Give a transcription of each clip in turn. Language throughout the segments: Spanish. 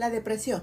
La depresión.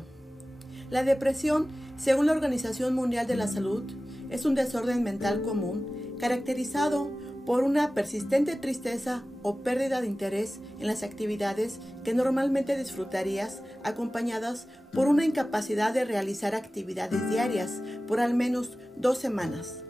La depresión, según la Organización Mundial de la Salud, es un desorden mental común caracterizado por una persistente tristeza o pérdida de interés en las actividades que normalmente disfrutarías, acompañadas por una incapacidad de realizar actividades diarias por al menos dos semanas.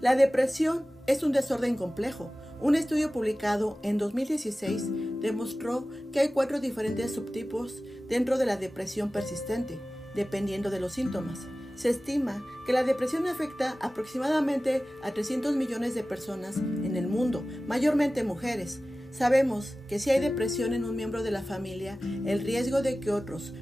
La depresión es un desorden complejo. Un estudio publicado en 2016 demostró que hay cuatro diferentes subtipos dentro de la depresión persistente, dependiendo de los síntomas. Se estima que la depresión afecta aproximadamente a 300 millones de personas en el mundo, mayormente mujeres. Sabemos que si hay depresión en un miembro de la familia, el riesgo de que otros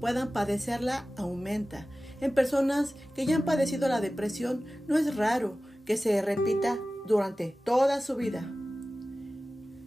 puedan padecerla aumenta. En personas que ya han padecido la depresión, no es raro que se repita durante toda su vida.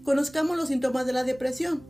Conozcamos los síntomas de la depresión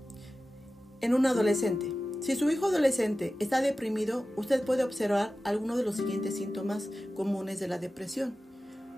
en un adolescente. Si su hijo adolescente está deprimido, usted puede observar algunos de los siguientes síntomas comunes de la depresión.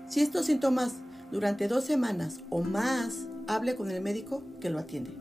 Si estos síntomas durante dos semanas o más, hable con el médico que lo atiende.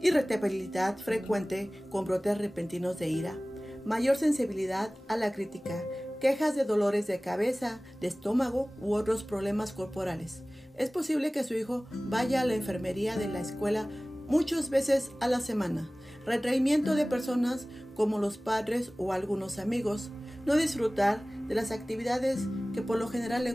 Irritabilidad frecuente con brotes repentinos de ira, mayor sensibilidad a la crítica, quejas de dolores de cabeza, de estómago u otros problemas corporales. Es posible que su hijo vaya a la enfermería de la escuela muchas veces a la semana retraimiento de personas como los padres o algunos amigos, no disfrutar de las actividades que por lo general le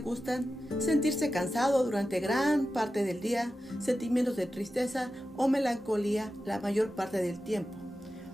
gustan, sentirse cansado durante gran parte del día, sentimientos de tristeza o melancolía la mayor parte del tiempo.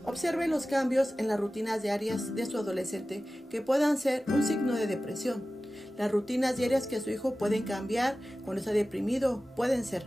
Observe los cambios en las rutinas diarias de su adolescente que puedan ser un signo de depresión. Las rutinas diarias que su hijo pueden cambiar cuando está deprimido pueden ser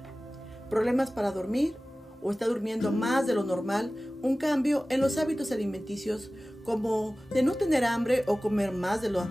problemas para dormir o está durmiendo más de lo normal, un cambio en los hábitos alimenticios como de no tener hambre o comer más de lo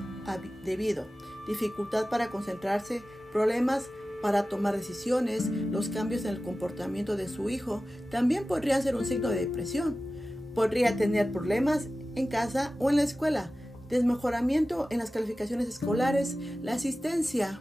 debido, dificultad para concentrarse, problemas para tomar decisiones, los cambios en el comportamiento de su hijo también podrían ser un signo de depresión. Podría tener problemas en casa o en la escuela, desmejoramiento en las calificaciones escolares, la asistencia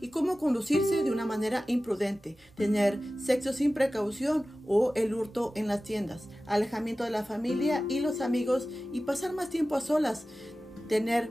y cómo conducirse de una manera imprudente, tener sexo sin precaución o el hurto en las tiendas, alejamiento de la familia y los amigos y pasar más tiempo a solas, tener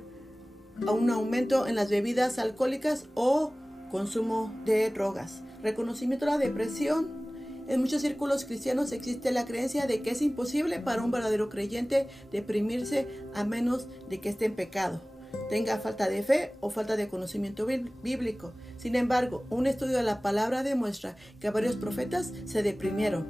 un aumento en las bebidas alcohólicas o consumo de drogas, reconocimiento de la depresión. En muchos círculos cristianos existe la creencia de que es imposible para un verdadero creyente deprimirse a menos de que esté en pecado tenga falta de fe o falta de conocimiento bíblico. Sin embargo, un estudio de la palabra demuestra que varios profetas se deprimieron,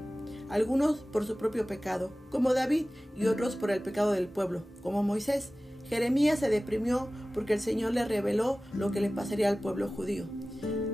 algunos por su propio pecado, como David, y otros por el pecado del pueblo, como Moisés. Jeremías se deprimió porque el Señor le reveló lo que le pasaría al pueblo judío.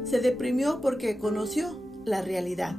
Se deprimió porque conoció la realidad.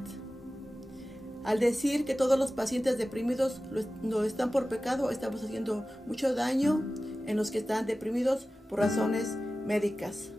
Al decir que todos los pacientes deprimidos no están por pecado, estamos haciendo mucho daño en los que están deprimidos por razones médicas.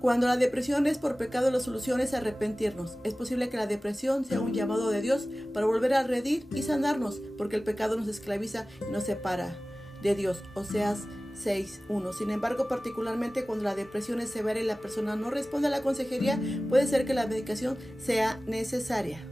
Cuando la depresión es por pecado, la solución es arrepentirnos. Es posible que la depresión sea un llamado de Dios para volver a redir y sanarnos, porque el pecado nos esclaviza y nos separa de Dios. Oseas 6.1. Sin embargo, particularmente cuando la depresión es severa y la persona no responde a la consejería, puede ser que la medicación sea necesaria.